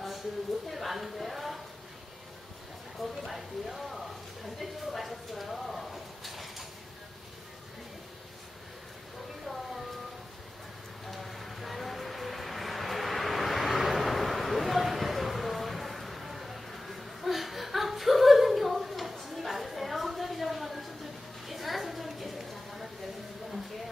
아, 그 모텔 많은데요. 거기 말고요. 반대쪽으로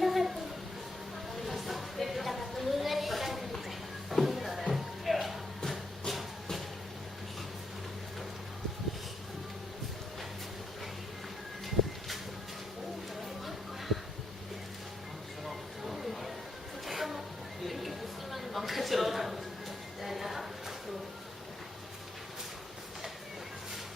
올라갈 거. 망가지러